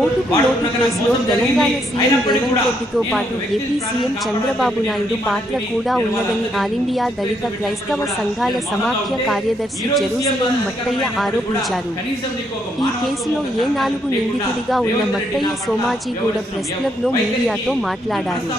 ఓటుకు నోటు కేసులో తెలంగాణ సీఎం రేవంత్ రెడ్డితో పాటు ఏపీ సీఎం చంద్రబాబు నాయుడు పాత్ర కూడా ఉన్నదని ఆలిండియా దళిత క్రైస్తవ సంఘాల సమాఖ్య కార్యదర్శి జెరూసలేం మట్టయ్య ఆరోపించారు. ఈ కేసులో ఏ నాలుగు నిందితుడిగా ఉన్న మట్టయ్య సోమాజిగూడ ప్రెస్ క్లబ్లో మీడియాతో మాట్లాడారు.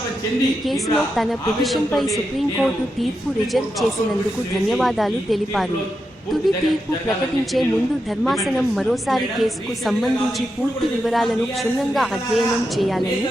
ఈ కేసులో తన పిటిషన్పై సుప్రీంకోర్టు తీర్పు రిజర్వ్ చేసినందుకు ధన్యవాదాలు తెలిపారు. తుది తీర్పు ప్రకటించే ముందు ధర్మాసనం మరోసారి కేసుకు సంబంధించి పూర్తి వివరాలను క్షుణ్ణంగా అధ్యయనం చేయాలని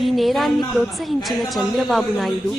ఈ నేరాన్ని ప్రోత్సహించిన చంద్రబాబు నాయుడు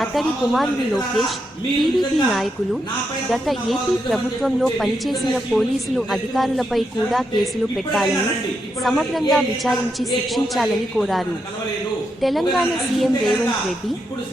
అతడి కుమారుడు లోకేష్ టీడీపీ నాయకులు గత ఏపీ ప్రభుత్వంలో పనిచేసిన పోలీసులు అధికారులపై కూడా కేసులు పెట్టాలని సమగ్రంగా విచారించి శిక్షించాలని కోరారు. తెలంగాణ సీఎం రేవంత్ రెడ్డి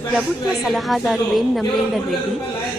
ప్రభుత్వ సలహాదారు వేం నమ్రేందర్ రెడ్డి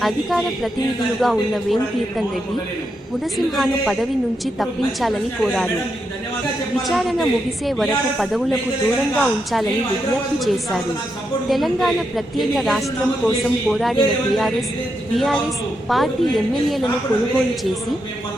అధికార ప్రతినిధులుగా ఉన్న వేంతీర్థన్ రెడ్డి ఉదసింహాను పదవి నుంచి తప్పించాలని కోరారు. విచారణ ముగిసే వరకు పదవులకు దూరంగా ఉంచాలని విజ్ఞప్తి చేశారు. తెలంగాణ ప్రత్యేక రాష్ట్రం కోసం పోరాడిన టీఆర్ఎస్ బీఆర్ఎస్ పార్టీ ఎమ్మెల్యేలను కొనుగోలు చేసి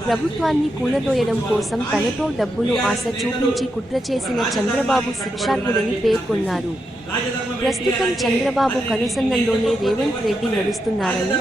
ప్రభుత్వాన్ని కూలదోయడం కోసం తనతో డబ్బులు ఆశ చూపించి కుట్ర చేసిన చంద్రబాబు శిక్షార్హుడని పేర్కొన్నారు. ప్రస్తుతం చంద్రబాబు కనుసన్నల్లోనే రేవంత్ రెడ్డి నడుస్తున్నారని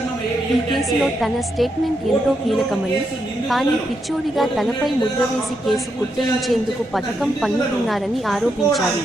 ఈ కేసులో తన స్టేట్మెంట్ ఎంతో కీలకమని కానీ పిచ్చోడిగా తనపై ముద్ర వేసి కేసు కుట్టేయించేందుకు పథకం పన్నుతున్నారని ఆరోపించారు.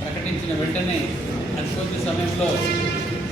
ప్రకటించిన వెంటనే అతి సమయంలో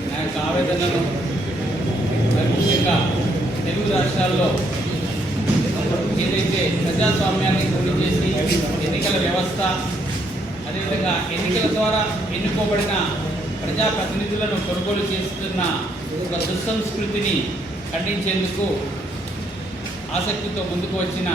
నా యొక్క ఆవేదనను ముఖ్యంగా తెలుగు రాష్ట్రాల్లో ఏదైతే ప్రజాస్వామ్యాన్ని కూలి చేసి ఎన్నికల వ్యవస్థ అదేవిధంగా ఎన్నికల ద్వారా ఎన్నుకోబడిన ప్రజాప్రతినిధులను కొనుగోలు చేస్తున్న ఒక దుస్సంస్కృతిని ఖండించేందుకు ఆసక్తితో ముందుకు వచ్చిన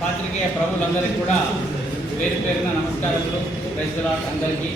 పాత్రికేయ ప్రభులందరికీ కూడా పేరు పేరున నమస్కారాలు. రైతుల అందరికీ.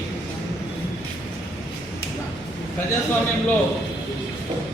ప్రజాస్వామ్యంలో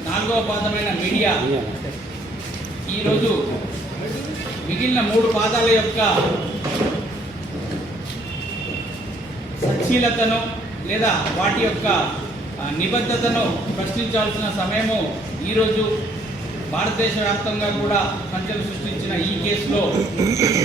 నాలుగవ పాదమైన మీడియా ఈరోజు మిగిలిన మూడు పాదాల యొక్క సచ్చీలతను లేదా వాటి యొక్క నిబద్ధతను ప్రశ్నించాల్సిన సమయము ఈరోజు భారతదేశ వ్యాప్తంగా కూడా సంచలనం సృష్టించిన ఈ కేసులో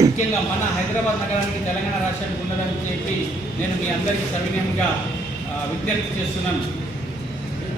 ముఖ్యంగా మన హైదరాబాద్ నగరానికి తెలంగాణ రాష్ట్రానికి ఉండదని చెప్పి నేను మీ అందరికీ సవినయంగా విజ్ఞప్తి చేస్తున్నాను.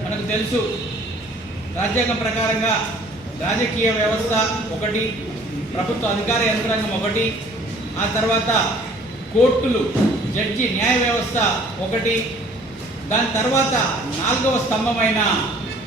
మనకు తెలుసు రాజ్యాంగం ప్రకారంగా రాజకీయ వ్యవస్థ ఒకటి ప్రభుత్వ అధికార యంత్రాంగం ఒకటి ఆ తర్వాత కోర్టులు జడ్జి న్యాయ వ్యవస్థ ఒకటి దాని తర్వాత నాలుగవ స్తంభమైన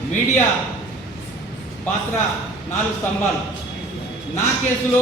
మీడియా పాత్ర నాలుగు స్తంభాలు. నా కేసులో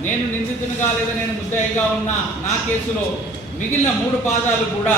నేను నిందితునిగా లేదా నేను ముద్దాయిగా ఉన్న నా కేసులో మిగిలిన మూడు పాదాలు కూడా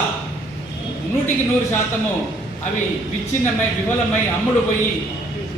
నూటికి నూరు శాతము అవి విచ్ఛిన్నమై విఫలమై అమ్ముడు పోయి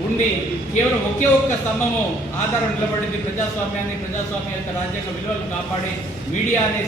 ఉండి కేవలం ఒకే ఒక్క స్తంభము ఆధారం నిలబడింది. ప్రజాస్వామ్యాన్ని ప్రజాస్వామ్య యొక్క రాజ్యాంగ విలువలను కాపాడే మీడియా అనే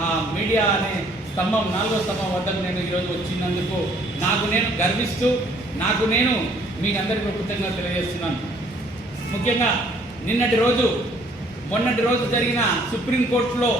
ఆ మీడియా అనే స్తంభం నాలుగో స్తంభం వద్దకు నేను ఈరోజు వచ్చినందుకు నాకు నేను గర్విస్తూ నాకు నేను మీకు అందరికీ కృతజ్ఞతలు తెలియజేస్తున్నాను. ముఖ్యంగా నిన్నటి రోజు మొన్నటి రోజు జరిగిన సుప్రీంకోర్టులో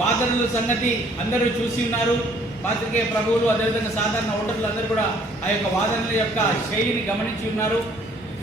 వాదనల సంగతి అందరూ చూసి ఉన్నారు. పాత్రికేయ ప్రభువులు అదేవిధంగా సాధారణ ఓటర్లు అందరూ కూడా ఆ యొక్క వాదనల యొక్క శైలిని గమనించి ఉన్నారు.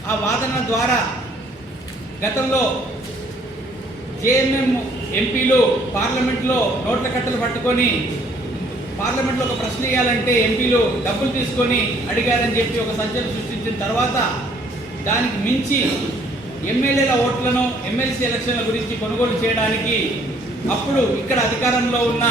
ఆ వాదన ద్వారా గతంలో జేఎంఎం ఎంపీలు పార్లమెంట్లో నోట్ల కట్టలు పట్టుకొని పార్లమెంట్లో ఒక ప్రశ్న వేయాలంటే ఎంపీలు డబ్బులు తీసుకొని అడిగారని చెప్పి ఒక సంచలనం సృష్టించిన తర్వాత దానికి మించి ఎమ్మెల్యేల ఓట్లను ఎమ్మెల్సీ ఎలక్షన్ల గురించి కొనుగోలు చేయడానికి అప్పుడు ఇక్కడ అధికారంలో ఉన్న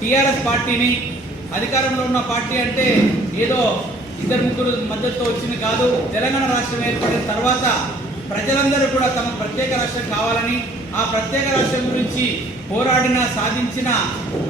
టీఆర్ఎస్ పార్టీని అధికారంలో ఉన్న పార్టీ అంటే ఏదో ఇద్దరు ముగ్గురు మద్దతుతో వచ్చింది కాదు. తెలంగాణ రాష్ట్రం ఏర్పడిన తర్వాత ప్రజలందరూ కూడా తమ ప్రత్యేక రాష్ట్రం కావాలని ఆ ప్రత్యేక రాష్ట్రం గురించి పోరాడిన సాధించిన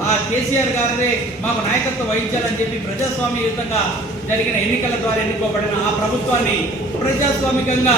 ఆ కేసీఆర్ గారే మాకు నాయకత్వం వహించాలని చెప్పి ప్రజాస్వామ్యయుతంగా జరిగిన ఎన్నికల ద్వారా ఎన్నుకోబడిన ఆ ప్రభుత్వాన్ని ప్రజాస్వామికంగా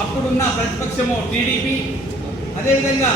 అప్పుడున్న ప్రతిపక్షము టీడీపీ అదేవిధంగా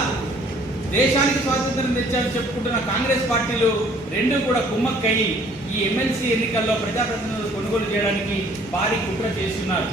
దేశానికి స్వాతంత్రం తెచ్చారని చెప్పుకుంటున్న కాంగ్రెస్ పార్టీలు రెండు కూడా కుమ్మక్కయి ఈ ఎమ్మెల్సీ ఎన్నికల్లో ప్రజాప్రతినిధులు కొనుగోలు చేయడానికి భారీ కుట్ర చేస్తున్నారు.